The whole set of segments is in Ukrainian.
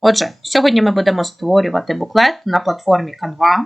Отже, сьогодні ми будемо створювати буклет на платформі Canva.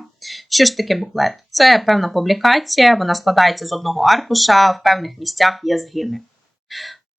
Що ж таке буклет? Це певна публікація, вона складається з одного аркуша, в певних місцях є згини.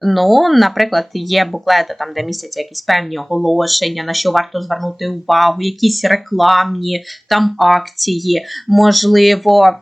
Ну, наприклад, є буклети, там, де містяться якісь певні оголошення, на що варто звернути увагу, якісь рекламні там акції, можливо,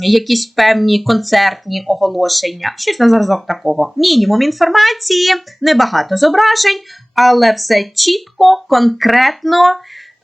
якісь певні концертні оголошення, щось на зразок такого. Мінімум інформації, небагато зображень, але все чітко, конкретно,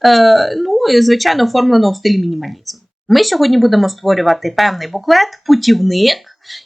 е, ну і звичайно оформлено в стилі мінімалізм. Ми сьогодні будемо створювати певний буклет, путівник,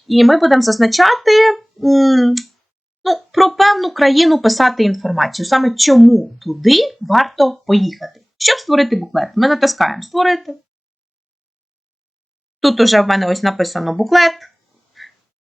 і ми будемо зазначати. м, Ну, про певну країну писати інформацію, саме чому туди варто поїхати. Щоб створити буклет, ми натискаємо Створити. Тут уже в мене ось написано буклет.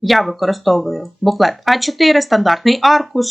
Я використовую буклет А4, стандартний аркуш.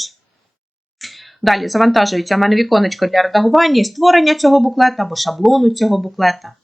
Далі завантажується в мене віконечко для редагування і створення цього буклета або шаблону цього буклета.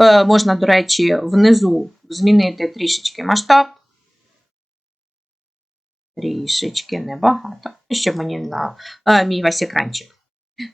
Е, можна, до речі, внизу змінити трішечки масштаб. Трішечки небагато, щоб мені на е, мій весь екранчик.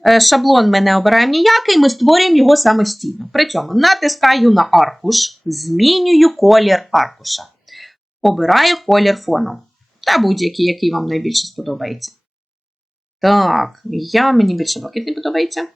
Е, шаблон ми не обираємо ніякий, ми створюємо його самостійно. При цьому натискаю на аркуш, змінюю колір аркуша. Обираю колір фону. Та будь-який, який вам найбільше сподобається. Так, я, мені більше блакитний подобається.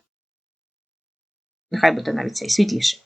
Нехай буде навіть цей світліший.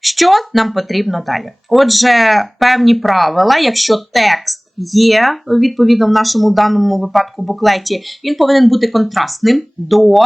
Що нам потрібно далі? Отже, певні правила, якщо текст є, відповідно, в нашому даному випадку буклеті, він повинен бути контрастним до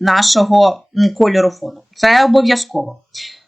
нашого кольору фону. Це обов'язково.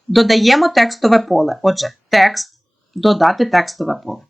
Додаємо текстове поле. Отже, текст, додати текстове поле.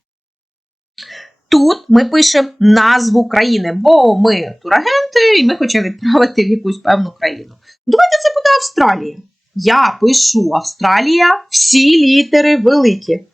Тут ми пишемо назву країни, бо ми турагенти і ми хочемо відправити в якусь певну країну. Давайте це буде Австралія. Я пишу Австралія, всі літери великі.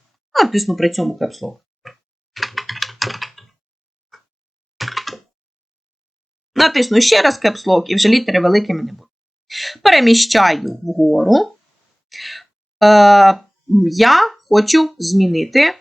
Натисну при цьому капслок. Натисну ще раз кепслок і вже літери великими не будуть. Переміщаю вгору. Е, я хочу змінити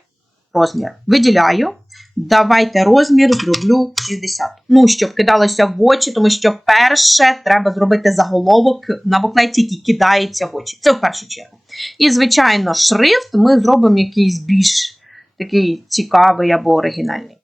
розмір. Виділяю. Давайте розмір зроблю 60. Ну, щоб кидалося в очі, тому що перше треба зробити заголовок на буклеті, який кидається в очі. Це в першу чергу. І, звичайно, шрифт ми зробимо якийсь більш такий цікавий або оригінальний.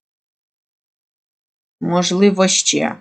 Можливо, ще.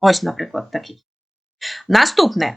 Ось, наприклад, такий. Наступне.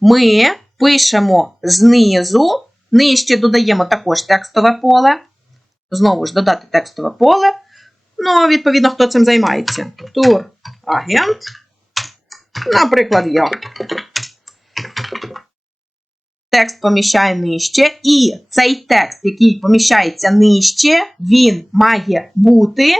Ми пишемо знизу, нижче додаємо також текстове поле. Знову ж додати текстове поле. Ну, відповідно, хто цим займається. Тур агент. Наприклад, я. Текст поміщає нижче. І цей текст, який поміщається нижче, він має бути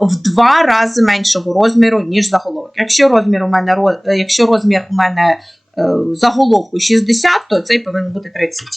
в два рази меншого розміру, ніж заголовок. Якщо розмір у мене, е, якщо розмір у мене е, заголовку 60, то цей повинен бути 30.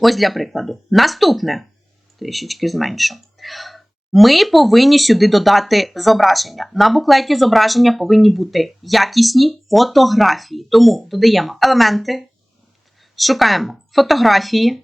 Ось для прикладу. Наступне, трішечки зменшу. Ми повинні сюди додати зображення. На буклеті зображення повинні бути якісні фотографії. Тому додаємо елементи, шукаємо фотографії.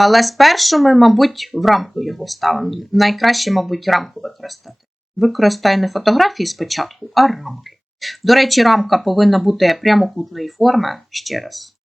Але спершу ми, мабуть, в рамку його ставимо. Найкраще, мабуть, рамку використати. Використаю не фотографії спочатку, а рамки. До речі, рамка повинна бути прямокутної форми. Ще раз.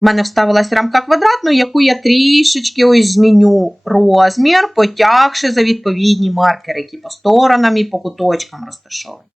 У мене вставилась рамка квадратної, яку я трішечки ось зміню розмір, потягши за відповідні маркери, які по сторонам і по куточкам розташовані.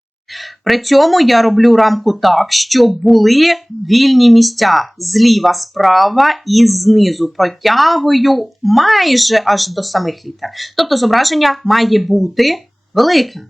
При цьому я роблю рамку так, щоб були вільні місця зліва, справа і знизу. Протягую майже аж до самих літер. Тобто зображення має бути великим.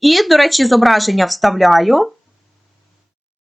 І, до речі, зображення вставляю,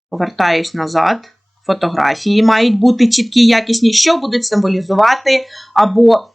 повертаюсь назад. Фотографії мають бути чіткі, якісні, що будуть символізувати, або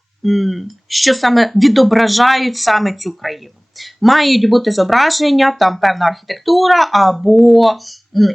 що саме відображають саме цю країну. Мають бути зображення, там певна архітектура або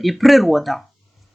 і природа.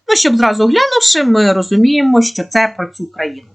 Ну, щоб зразу глянувши, ми розуміємо, що це про цю країну.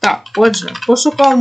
Так, отже, по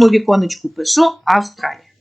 віконечку пишу Австралія.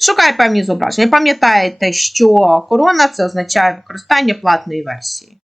Шукаю певні зображення. Пам'ятаєте, що корона це означає використання платної версії.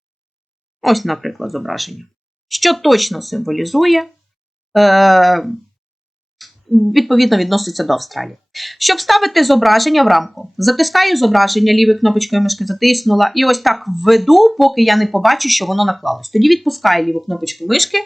Ось, наприклад, зображення. Що точно символізує е, відповідно відноситься до Австралії. Щоб вставити зображення в рамку, затискаю зображення лівою кнопочкою мишки затиснула, і ось так введу, поки я не побачу, що воно наклалось. Тоді відпускаю ліву кнопочку мишки,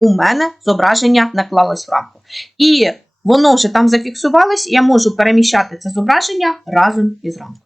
у мене зображення наклалось в рамку. І воно вже там зафіксувалось, і я можу переміщати це зображення разом із рамкою.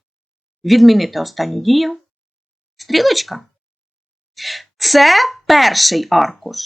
Відмінити останню дію. Стрілочка. Це перший аркуш.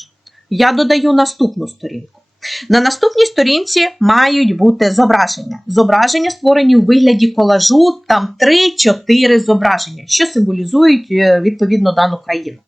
Я додаю наступну сторінку. На наступній сторінці мають бути зображення. Зображення створені у вигляді колажу, там 3-4 зображення, що символізують е, відповідно дану країну.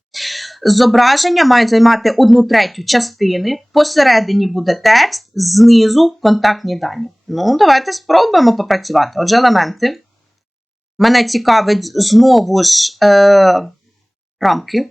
Зображення мають займати одну третю частини. Посередині буде текст, знизу контактні дані. Ну, давайте спробуємо попрацювати. Отже, елементи. Мене цікавить знову ж е, рамки.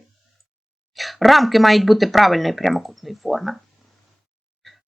Рамки мають бути правильної прямокутної форми.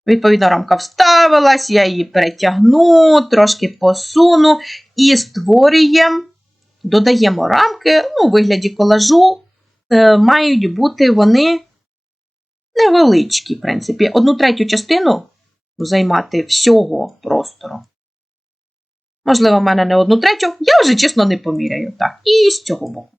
Відповідно, рамка вставилась, я її перетягну, трошки посуну і створюємо, додаємо рамки ну, у вигляді колажу. Е, мають бути вони невеличкі, в принципі, одну третю частину займати всього простору. Можливо, в мене не одну третю, я вже чесно не поміряю. Так, і з цього боку.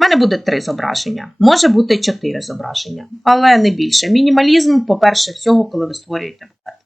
У мене буде три зображення, може бути чотири зображення, але не більше. Мінімалізм, по-перше, всього, коли ви створюєте буклет.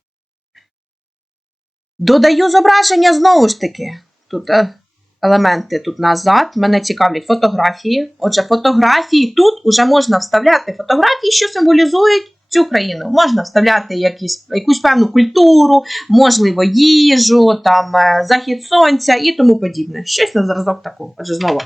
Додаю зображення знову ж таки. Тут е, елементи тут назад. Мене цікавлять фотографії. Отже, фотографії тут вже можна вставляти фотографії, що символізують цю країну. Можна вставляти якісь, якусь певну культуру, можливо, їжу, там, е, захід сонця і тому подібне. Щось на зразок такого. Отже, знову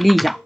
Австралія.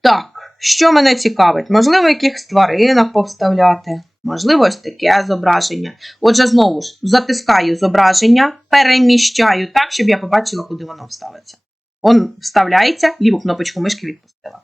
Так, що мене цікавить? Можливо, якихось тваринок повставляти. Можливо, ось таке зображення. Отже, знову ж затискаю зображення, переміщаю так, щоб я побачила, куди воно вставиться. Он вставляється, ліву кнопочку мишки відпустила.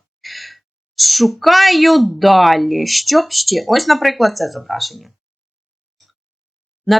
Шукаю далі. Що ще? Ось, наприклад, це зображення.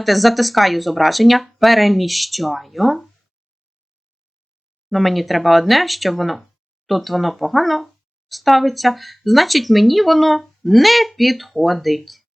Затискаю зображення, переміщаю. Ну, мені треба одне, щоб воно тут воно погано ставиться. Значить, мені воно не підходить.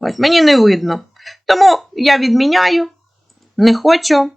Ось, мені не видно. Тому я відміняю, не хочу.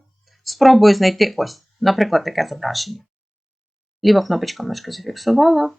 Спробую знайти ось, наприклад, таке зображення. Ліва кнопочка мишки зафіксувала.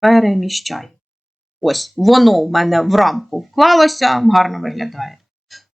Переміщаю. Ось, воно в мене в рамку вклалося, гарно виглядає.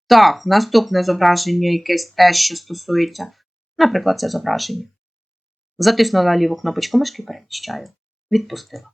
Так, наступне зображення якесь те, що стосується, наприклад, це зображення. Затиснула ліву кнопочку мишки, переміщаю. Відпустила.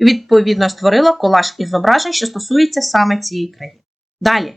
Відповідно, створила колаж із зображень, що стосується саме цієї країни. Далі.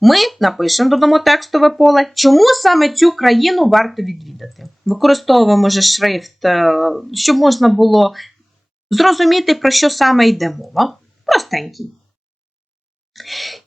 Ми напишемо, додамо текстове поле, чому саме цю країну варто відвідати. Використовуємо же шрифт, е, щоб можна було зрозуміти, про що саме йде мова. Простенький.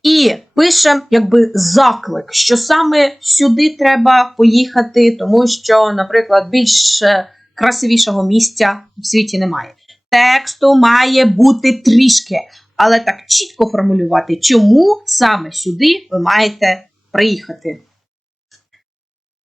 І пишемо якби заклик, що саме сюди треба поїхати, тому що, наприклад, більш е, красивішого місця в світі немає. Тексту має бути трішки, але так чітко формулювати, чому саме сюди ви маєте приїхати.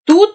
Тут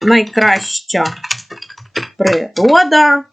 найкраща природа.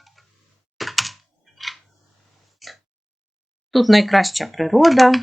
Тут найкраща природа,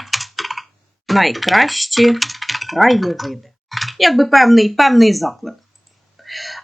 найкращі краєвиди. Якби певний, певний заклик.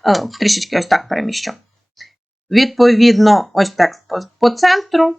Е, Трішечки ось так переміщу. Відповідно, ось текст по, по центру.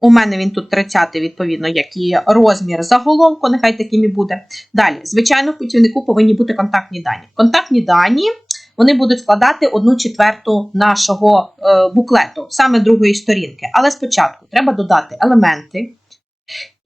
У мене він тут 30, відповідно, як і розмір заголовку, нехай таким і буде. Далі, звичайно, в путівнику повинні бути контактні дані. Контактні дані вони будуть складати одну четверту нашого е, буклету, саме другої сторінки. Але спочатку треба додати елементи,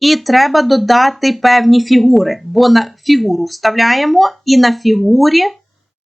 і треба додати певні фігури, бо на фігуру вставляємо, і на фігурі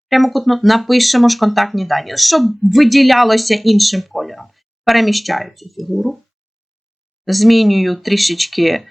прямокутно напишемо ж контактні дані, щоб виділялося іншим кольором. Переміщаю цю фігуру, змінюю трішечки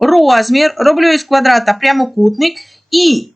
розмір, роблю із квадрата прямокутник і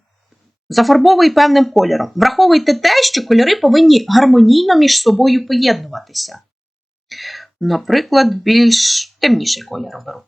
зафарбовую певним кольором. Враховуйте те, що кольори повинні гармонійно між собою поєднуватися. Наприклад, більш темніший кольор оберу.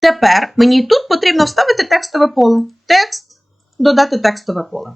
Тепер мені тут потрібно вставити текстове поле. Текст, додати текстове поле.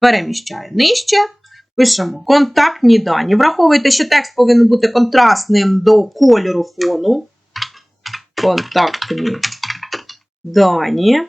Переміщаю нижче. Пишемо контактні дані. Враховуйте, що текст повинен бути контрастним до кольору фону. Контактні дані.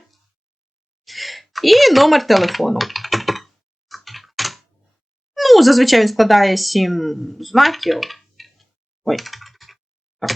І номер телефону. Ну, зазвичай він складає 7 знаків. Ой. Так.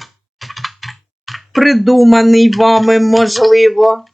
Придуманий вами, можливо.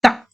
Так.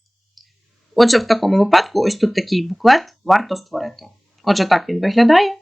Отже, в такому випадку, ось тут такий буклет варто створити. Отже, так він виглядає.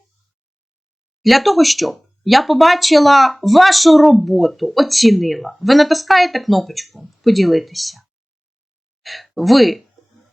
Для того, щоб я побачила вашу роботу, оцінила. Ви натискаєте кнопочку Поділитися. Ви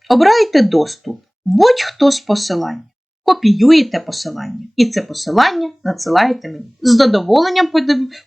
обираєте доступ, будь-хто з посилання. Копіюєте посилання. І це посилання надсилаєте мені. З задоволенням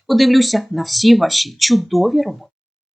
подивлюся на всі ваші чудові роботи.